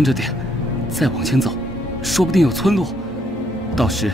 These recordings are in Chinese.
跟着点，再往前走，说不定有村落，到时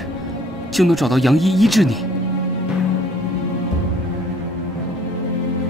就能找到杨一医治你。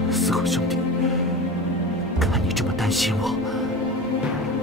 四狗兄弟，看你这么担心我，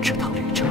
这趟旅程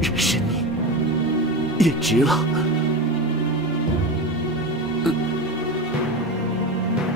认识你也值了。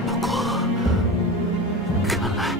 不过，看来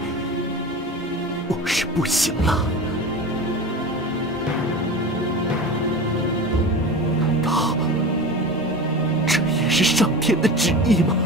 我是不行了。是上天的旨意吗？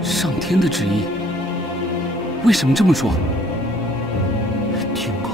上天的旨意？为什么这么说？听过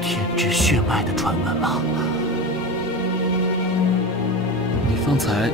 天之血脉的传闻吗？你方才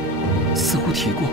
似乎提过。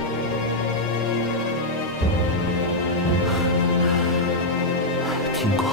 听过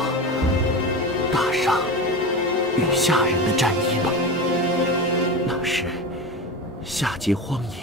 大上与下人的战役吗？夏桀荒淫，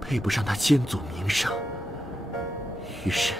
配不上他先祖名声，于是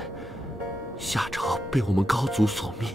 夏朝被我们高祖所灭。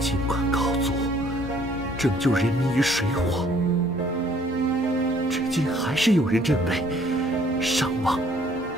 尽管高祖拯救人民于水火，至今还是有人认为商王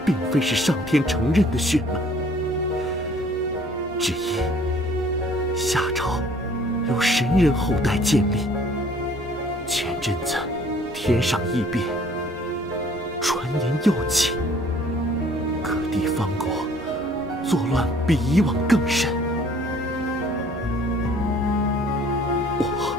并非是上天承认的血脉，只因夏朝由神人后代建立。前阵子天上异变，传言又起，各地方国作乱比以往更甚。我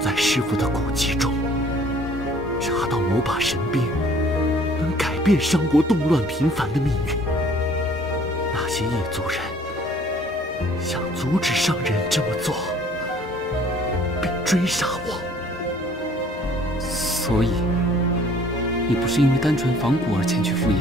在师傅的古籍中查到某把神兵能改变商国动乱频繁的命运。那些异族人想阻止商人这么做，追杀我。所以，你不是因为单纯仿古而前去赴宴。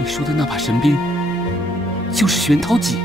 你说的那把神兵，就是玄涛戟。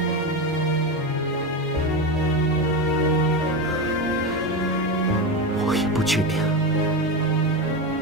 我也不确定，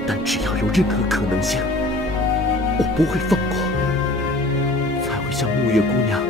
但只要有任何可能性，我不会放过，才会向沐月姑娘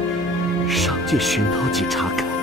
上借玄涛戟查看。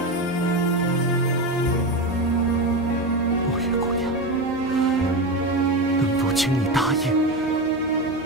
答应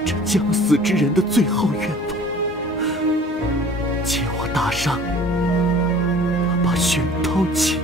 这将死之人的最后愿望，借我大伤那把玄涛戟？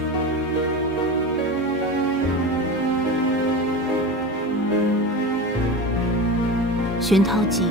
玄涛戟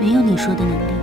没有你说的能力。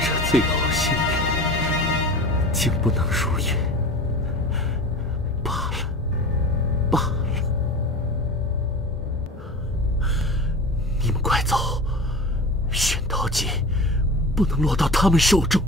这最后心愿竟不能你们快走，玄涛戟不能落到他们手中。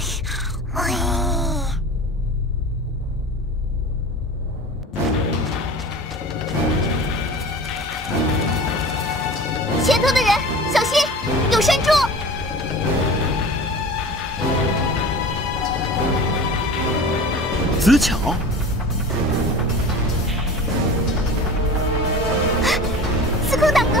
空大哥，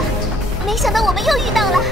没想到我们又遇到了，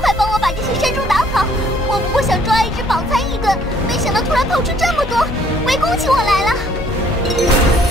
快帮我把这些山猪打好！我不过想抓一只饱餐一顿，没想到突然跑出这么多，围攻起我来了。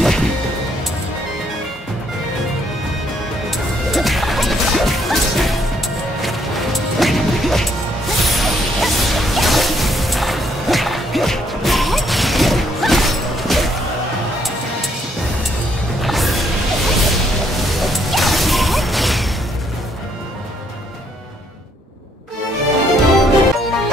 Let me.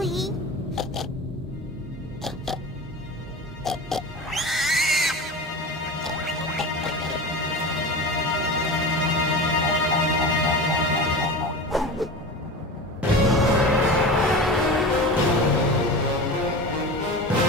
嘿。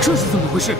这是怎么回事？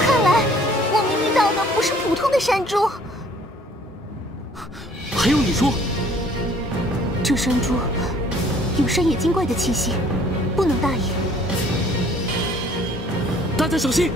看来我们遇到的不是普通的山猪，还有你说，这山猪有山野精怪的气息，不能大意。大家小心！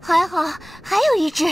还好还有一只。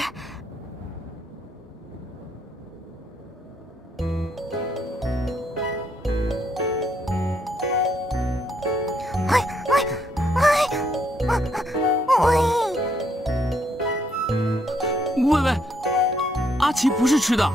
吃的，啊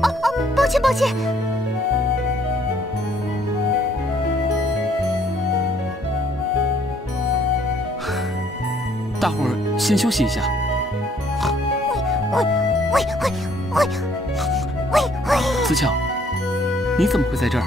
哦哦，抱歉抱歉。大伙儿先休息一下。喂喂喂喂喂喂！子巧，你怎么会在这儿？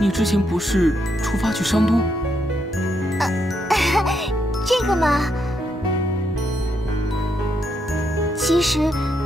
你之前不是出发去商都？实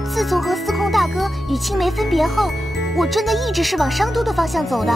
自从和司空大哥与青梅分别后，我真的一直是往商都的方向走的，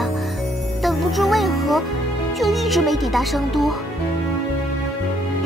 但不知为何就一直没抵达商都。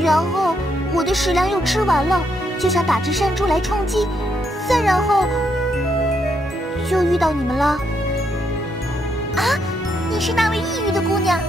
然后我的食粮又吃完了，就想打只山猪来充饥，再然后就遇到你们了。啊，你是那位异域的姑娘？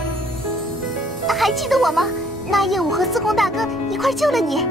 还记得我吗？那夜我和司空大哥一块救了你。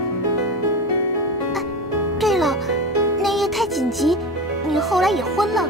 你后来也昏了，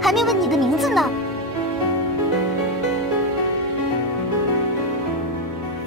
还没问你的名字呢。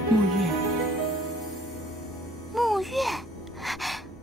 沐月，沐月，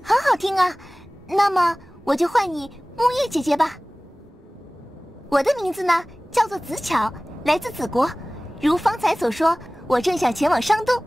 很好听啊。那么我就唤你沐月姐姐吧。我的名字呢，叫做子巧，来自子国。如方才所说，我正想前往商都。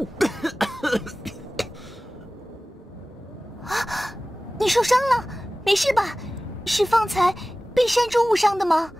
啊，你受伤了？没事吧？是方才被山猪误伤的吗？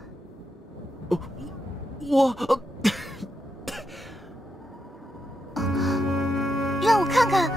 我，让我看看。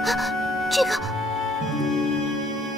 啊，这个，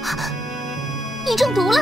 啊，你中毒了。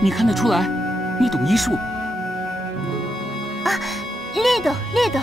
你看得出来，你懂医术。啊，略懂略懂。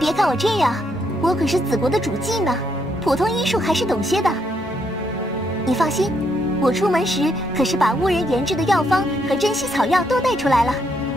别看我这样，我可是子国的主祭呢，普通医术还是懂些的。你放心，我出门时可是把巫人研制的药方和珍稀草药都带出来了，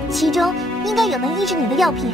其中应该有能医治你的药品。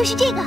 就是这个，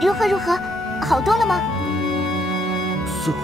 如何如何，好多了吗？似乎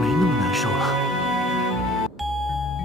没那么难受了。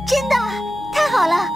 真的，太好了。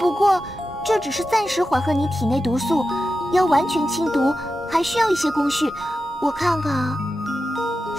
不过这只是暂时缓和你体内毒素，要完全清毒还需要一些工序。我看看啊，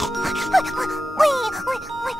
喂喂喂喂喂，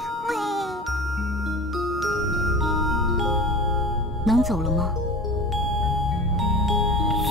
能走了吗？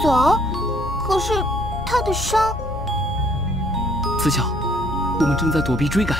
走。可是他的伤，子乔，我们正在躲避追赶，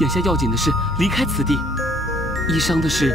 眼下要紧的是离开此地。医伤的事，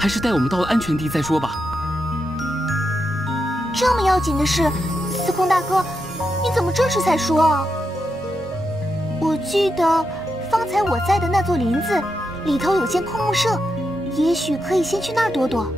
还是待我们到了安全地再说吧。这么要紧的事，司空大哥，你怎么这时才说啊？我记得方才我在的那座林子里头有间空木舍，也许可以先去那儿躲躲。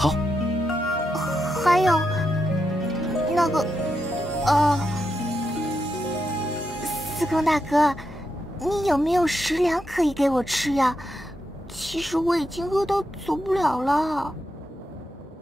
好，还有那个，呃，司空大哥，你有没有食粮可以给我吃呀？其实我已经饿到走不了了。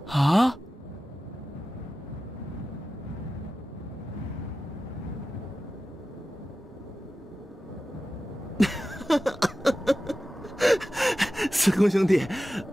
啊？司空兄弟，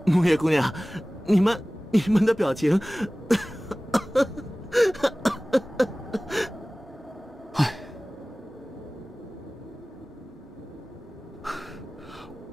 木叶姑娘，你们你们的表情，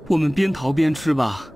我们边逃边吃吧。